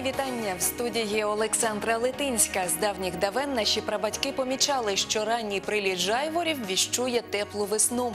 вітання в студії Олександра Литинська. З давніх давен наші прабатьки помічали, що ранній приліт жайворів віщує теплу весну.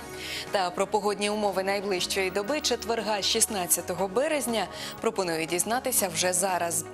Та про погодні умови найближчої доби четверга, 16 березня, пропоную дізнатися вже зараз.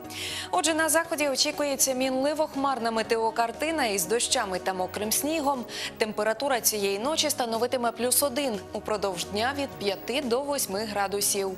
Отже, на заході очікується мінливо-хмарна метеокартина із дощами та мокрим снігом. Температура цієї ночі становитиме плюс один упродовж дня від 5 до 8 градусів.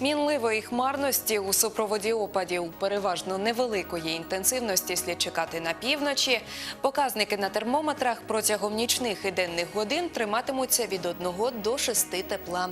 Мінливої хмарності у супроводі опадів переважно невеликої інтенсивності слід чекати на півночі. Показники на термометрах протягом нічних і денних годин триматимуться від 1 до 6 тепла.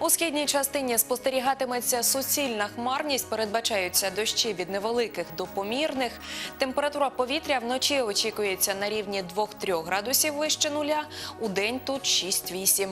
У східній частині спостерігатиметься суцільна хмарність, передбачаються дощі від невеликих до помірних. Температура повітря вночі очікується на рівні 2-3 градусів вище нуля, у день тут 6-8.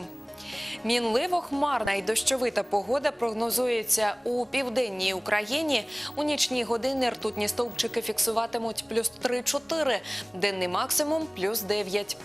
Мінливо хмарна і дощовита погода прогнозується у південній Україні. У нічні години ртутні стовпчики фіксуватимуть плюс 3-4, денний максимум плюс 9.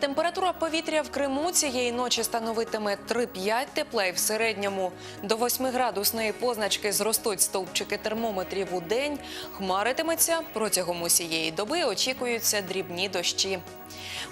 Температура повітря в Криму цієї ночі становитиме 3-5 тепла і в середньому до 8 градусної позначки зростуть стовпчики термометрів у день. Хмаритиметься протягом усієї доби очікуються дрібні дощі.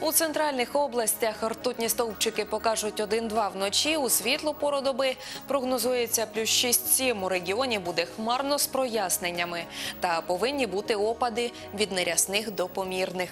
У центральних областях ртутні стовпчики покажуть 1-2 вночі. У світлу пору доби прогнозується плюс 6-7. У регіоні буде хмарно з проясненнями. Та повинні бути опади від нерясних до помірних.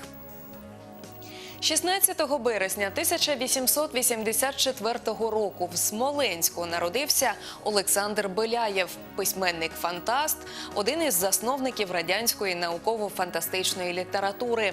16 березня 1884 року в Смоленську народився Олександр Беляєв, письменник-фантаст, один із засновників радянської науково-фантастичної літератури.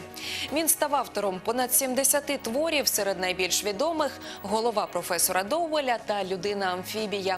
Він став автором понад 70 творів, серед найбільш відомих голова професора Доввеля та людина амфібія.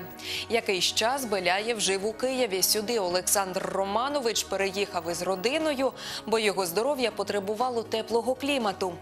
Якийсь час Беляєв жив у Києві. Сюди Олександр Романович переїхав із родиною, бо його здоров'я потребувало теплого клімату.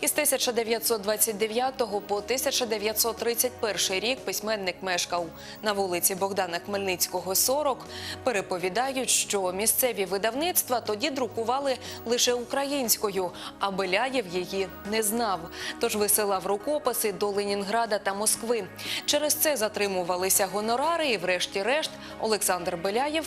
Із 1929 по 1931 рік письменник мешкав на вулиці Богдана Хмельницького, 40. Переповідають, що місцеві видавництва тоді друкували лише українською, а Беляєв її не знав. Тож висилав рукописи до Ленінграда та Москви. Через це затримувалися гонорари, і, врешті-решт, Олександр Беляєв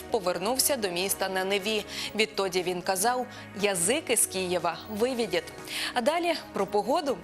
повернувся до міста на Неві. Відтоді він казав: язики з Києва вивідять. А далі про погоду.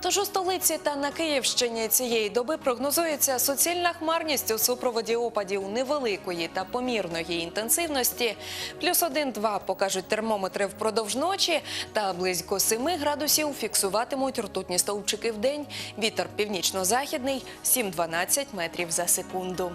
Тож у столиці та на Київщині цієї доби прогнозується суцільна хмарність у супроводі опадів невеликої та помірної інтенсивності. Плюс 1-2 покажуть термометри впродовж ночі та близько 7 градусів фіксуватимуть ртутні стовпчики в день. Вітер північно-західний 7-12 метрів за секунду.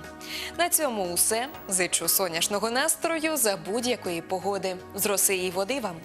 На цьому усе. Зичу сонячного настрою за будь-якої погоди. З роси і води вам.